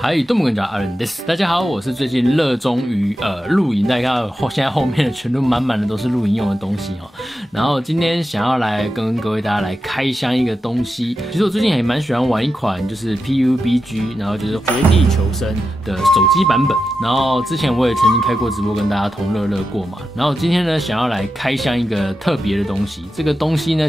嗨，多么跟叫阿仁 this，大家好，我是最近热衷于呃露营，大家看后现在后面的全都满满的都是露营用的东西哈。然后今天想要来跟各位大家来开箱一个东西，其实我最近也蛮喜欢玩一款就是 PUBG，然后就是绝地求生的手机版本。然后之前我也曾经开过直播跟大家同乐乐过嘛。然后今天呢想要来开箱一个特别的东西，这个东西呢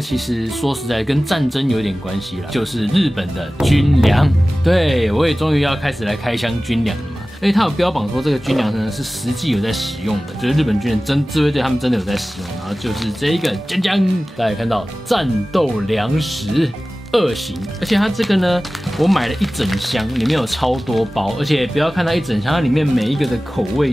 其实说实在跟战争有点关系了，就是日本的军粮。对我也终于要开始。来开箱军粮的嘛，因为它有标榜说这个军粮呢是实际有在使用的，就是日本军人真自卫队他们真的有在使用，然后就是这一个将将，大家看到战斗粮食二型，而且它这个呢，我买了一整箱，里面有超多包，而且不要看它一整箱，它里面每一个的口味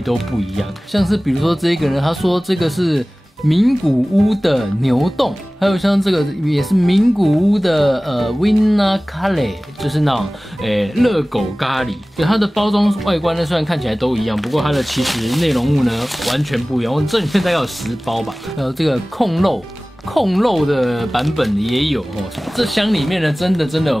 都不一样，像是比如说这一个呢，他说这个是。名古屋的牛洞，还有像这个也是名古屋的呃，Winner Curry，就是那种诶热狗咖喱。就它的包装外观呢，虽然看起来都一样，不过它的其实内容物呢完全不一样。我这里面大概有十包吧，还有这个控肉。控肉的版本也有哦，这箱里面呢，真的真的有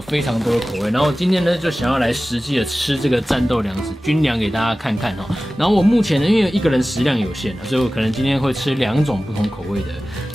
非常多的口味。然后今天呢，就想要来实际的吃这个战斗粮食军粮给大家看看哦。然后我目前呢，因为一个人食量有限，所以我可能今天会吃两种不同口味的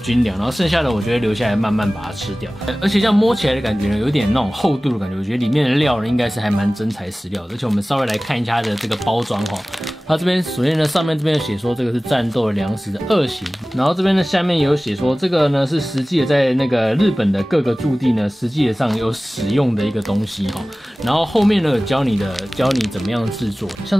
军粮，然后剩下的我觉得留下来慢慢把它吃掉。而且这样摸起来的感觉呢，有点那种厚度的感觉，我觉得里面的料呢，应该是还蛮真材实料的。而且我们稍微来看一下它的这个包装哈，它这边首先呢，上面这边有写说这个是战斗粮食的二型，然后这边呢下面也有写说这个呢。是实际的在那个日本的各个驻地呢，实际上有使用的一个东西哈。然后后面呢教你的教你怎么样制作，像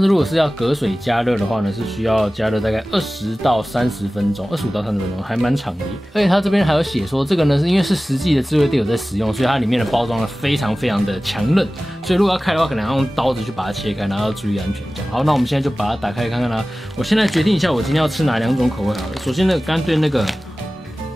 是如果是要隔水加热的话呢，是需要加热大概二十到三十分钟，二十五到三十分钟还蛮长的。而且它这边还有写说，这个呢是因为是实际的智慧店有在使用，所以它里面的包装呢非常非常的强韧，所以如果要开的话，可能要用刀子去把它切开，然后要注意安全。这样好，那我们现在就把它打开看看啦。我现在决定一下，我今天要吃哪两种口味好了。首先呢，刚对那个。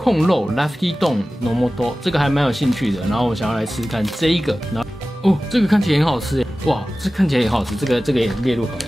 控肉 Lefty Don No More 多，这个还蛮有兴趣的。然后我想要来吃看这一个，然后哦，这个看起来很好吃耶哇，这看起来也好吃，这个这个也列入考虑。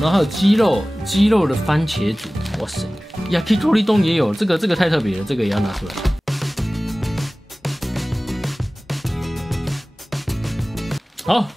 然后还有鸡肉鸡肉的番茄煮，哇塞，Yakitori 冻也有，这个这个太特别了，这个也要拿出来。好。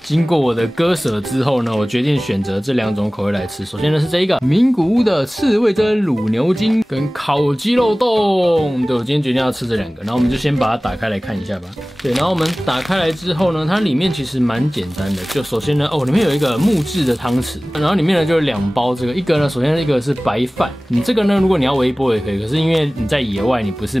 经过我的割舍之后呢，我决定选择这两种口味来吃。首先呢是这一个名古屋的刺味蒸卤牛筋跟烤鸡肉冻，对我今天决定要吃这两个。然后我们就先把它打开来看一下吧。对，然后我们打开来之后呢，它里面其实蛮简单的。就首先呢，哦，里面有一个木质的汤匙，然后里面呢就是两包这个，一个呢首先一个是白饭，你这个呢如果你要微波也可以，可是因为你在野外你不是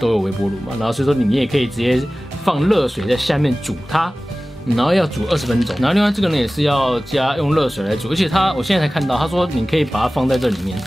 都有微波炉嘛，然后所以说你也可以直接放热水在下面煮它。然后要煮二十分钟，然后另外这个呢也是要加用热水来煮，而且它我现在才看到，他说你可以把它放在这里面。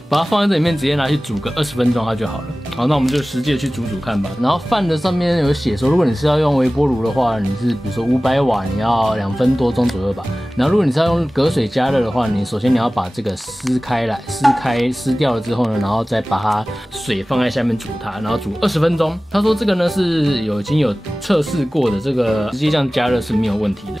把它放在这里面，直接拿去煮个二十分钟它就好了。好，那我们就实际去煮煮看吧。然后饭的上面有写说，如果你是要用微波炉的话，你是比如说五百瓦，你要两分多钟左右吧。然后如果你是要用隔水加热的话，你首先你要把这个撕开来，撕开撕掉了之后呢，然后再把它水放在下面煮它，然后煮二十分钟。他说这个呢是有已经有测试过的，这个直接这样加热是没有问题的。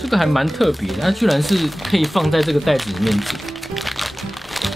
这个还蛮特别的，它居然是可以放在这个袋子里面煮。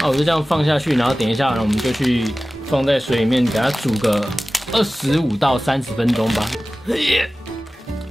那我就这样放下去，然后等一下呢，我们就去放在水里面，给它煮个二十五到三十分钟吧。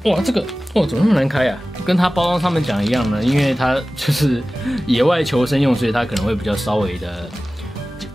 哇，这个哦，怎么那么难开啊？跟它包装上面讲一样呢，因为它就是野外求生用，所以它可能会比较稍微的。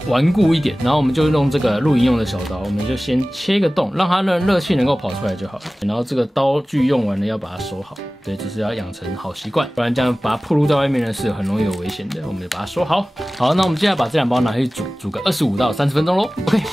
顽固一点，然后我们就用这个露营用的小刀，我们就先切个洞，让它的热气能够跑出来就好了。然后这个刀具用完了要把它收好，对，就是要养成好习惯，不然这样把它暴露在外面呢是很容易有危险的。我们就把它收好。好，那我们接下来把这两包拿去煮，煮个二十五到三十分钟喽。OK，OK，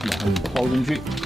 把它们包进去。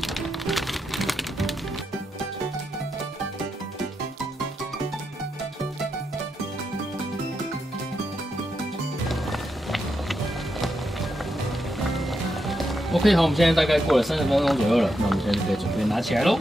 OK，好，我们现在大概过了三十分钟左右了，那我们现在就可以准备拿起来喽。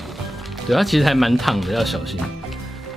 对，它其实还蛮烫的，要小心。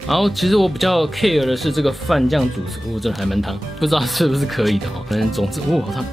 然后其实我比较 care 的是这个饭酱煮食真的还蛮烫，不知道是不是可以的哦。反正总之，哦，好烫，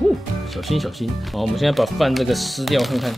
哦，小心小心。好，我们现在把饭这个撕掉看看。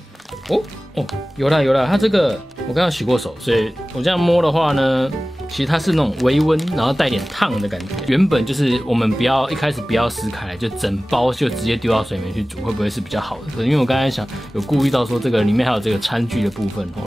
哦哦，有了有了，它这个我刚刚洗过手，所以我这样摸的话呢。其实它是那种微温，然后带点烫的感觉。原本就是我们不要一开始不要撕开来，就整包就直接丢到水里面去煮，会不会是比较好的？可是因为我刚才想有顾虑到说这个里面还有这个餐具的部分哦。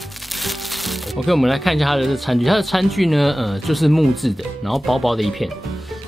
OK，我们来看一下它的这餐具，它的餐具呢，呃，就是木质的，然后薄薄的一片，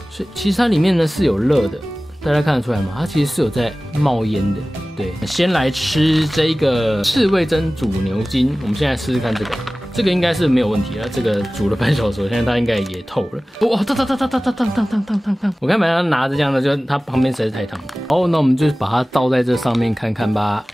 所以其实它里面呢是有热的，大家看得出来吗？它其实是有在冒烟的。对，先来吃这个赤味噌煮牛筋，我们现在试试看这个。这个应该是没有问题了，这个煮了半小时，现在它应该也透了。哇，烫烫烫烫烫烫烫烫烫烫烫！我刚把它拿着这样的，就它旁边实在是太烫了。哦，那我们就把它倒在这上面看看吧。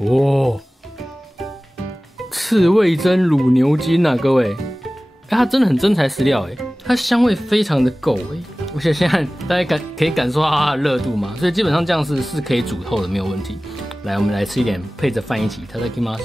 哦，赤味噌卤牛筋啊，各位，哎，它真的很真材实料哎，它香味非常的够哎，而且现在大家感可以感受到它的热度嘛，所以基本上这样是是可以煮透的，没有问题。来，我们来吃一点，配着饭一起。它在干嘛？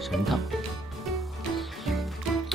全烫。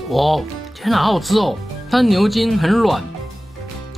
哇，天哪，好好吃哦！它牛筋很软，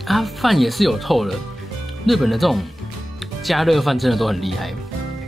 它饭也是有透的。日本的这种加热饭真的都很厉害。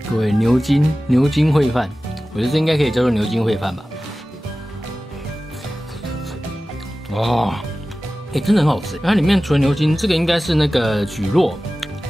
各位，牛筋牛筋烩饭，我觉得这应该可以叫做牛筋烩饭吧。哇，哎，真的很好吃。它里面除了牛筋，这个应该是那个蒟蒻，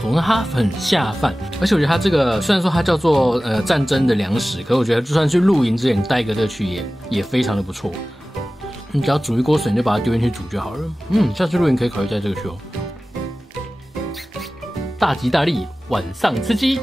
总之它很下饭。而且我觉得它这个虽然说它叫做呃战争的粮食，可是我觉得就算去露营之前带个这个去也也非常的不错。你只要煮一锅水，你就把它丢进去煮就好了。嗯，下次露营可以考虑带这个去哦。大吉大利，晚上吃鸡。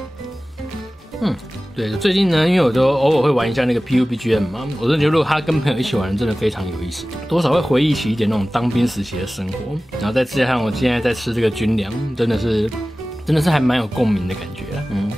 嗯，对，最近呢，因为我都偶尔会玩一下那个 PUBG M 嘛，我真的觉得如果他跟朋友一起玩，真的非常有意思，多少会回忆起一点那种当兵时期的生活。然后再加上我现在在吃这个军粮，真的是，真的是还蛮有共鸣的感觉。嗯。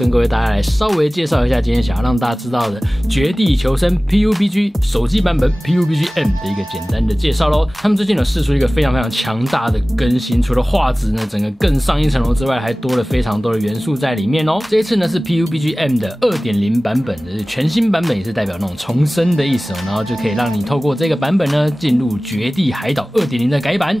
跟各位大家来稍微介绍一下，今天想要让大家知道的《绝地求生》PUBG 手机版本 PUBG M 的一个简单的介绍喽。他们最近呢试出一个非常非常强大的更新，除了画质呢整个更上一层楼之外，还多了非常多的元素在里面哦。这一次呢是 PUBG M 的二点零版本，是全新版本，也是代表那种重生的意思。然后就可以让你透过这个版本呢进入《绝地海岛》二点零的改版。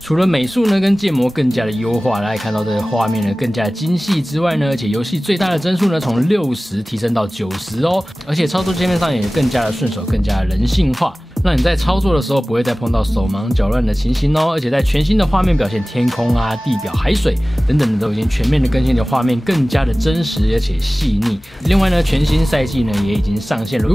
除了美术呢跟建模更加的优化，大家看到这个画面呢更加精细之外呢，而且游戏最大的帧数呢从六十提升到九十哦，而且操作界面上也更加的顺手，更加人性化。让你在操作的时候不会再碰到手忙脚乱的情形哦，而且在全新的画面表现，天空啊、地表、海水等等的都已经全面的更新的画面，更加的真实而且细腻。另外呢，全新赛季呢也已经上线了，如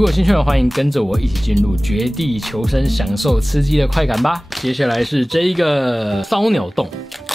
果有兴趣的欢迎跟着我一起进入绝地求生，享受吃鸡的快感吧。接下来是这一个烧鸟洞，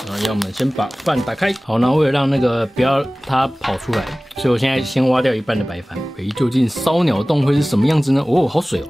啊，让我们先把饭打开。好，那为了让那个不要它跑出来，所以我现在先挖掉一半的白饭。诶，究竟烧鸟洞会是什么样子呢？哦，好水哦。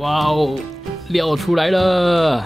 哇哦，料出来了！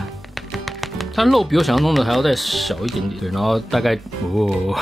它肉比我想象中的还要再小一点点，对，然后大概哦，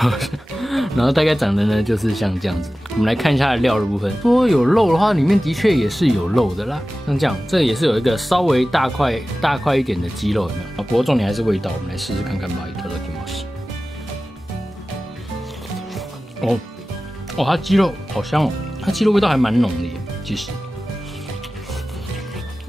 然后大概长得呢就是像这样子。我们来看一下料的部分，说有肉的话，里面的确也是有肉的啦。像这样，这也是有一个稍微大块大块一点的鸡肉，有没有？啊，不过重点还是味道，我们来试试看看吧。一头的金毛狮。哦，哦，它鸡肉好香哦，它鸡肉味道还蛮浓的，其实。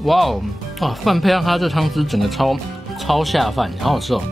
哇哦，哇饭配上它这汤汁，整个超超下饭，好好吃哦。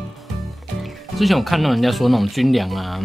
之前我看到人家说那种军粮啊，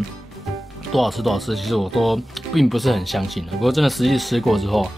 多好吃多好吃，其实我都并不是很相信的。不过真的实际吃过之后，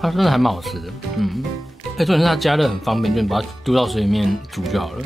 它真的还蛮好吃的。嗯，哎，重点是它加热很方便，就你把它丢到水里面煮就好了。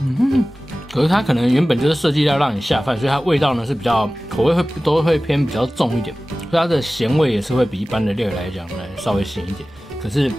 嗯，可是它可能原本就是设计要让你下饭，所以它味道呢是比较口味会都会偏比较重一点。所以它的咸味也是会比一般的料来讲呢稍微咸一点，可是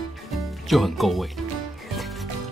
就很够味。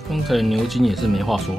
刚才牛筋也是没话说。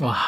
哇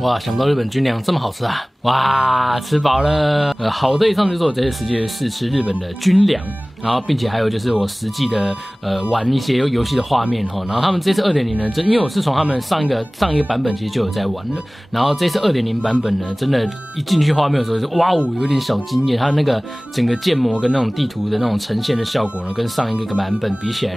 哇，想不到日本军粮这么好吃啊！哇，吃饱了。呃，好的，以上就是我这些时间试吃日本的军粮。然后，并且还有就是我实际的呃玩一些游戏的画面哈。然后他们这次二点零呢，真因为我是从他们上一个上一个版本其实就有在玩了。然后这次二点零版本呢，真的，一进去画面的时候就哇哦，有点小惊艳。它那个整个建模跟那种地图的那种呈现的效果呢，跟上一个版本比起来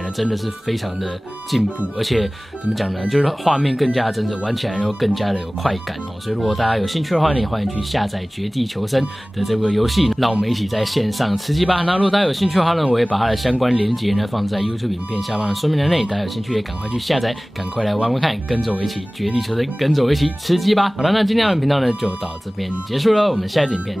呢，真的是非常的进步。而且怎么讲呢，就是画面更加真实，玩起来又更加的有快感哦。所以如果大家有兴趣的话呢，也欢迎去下载《绝地求生》的这个游戏，让我们一起在线上吃鸡吧。那如果大家有兴趣的话，呢，我也把它的相关链接呢放在 YouTube 影片下方的说明栏内，大家有兴趣也赶快去下载，赶快来玩玩看，跟着我一起绝地求生，跟着我一起吃鸡吧。好了，那今天的频道呢就到这边结束了，我们下一集影片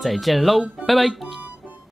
再见喽，拜拜。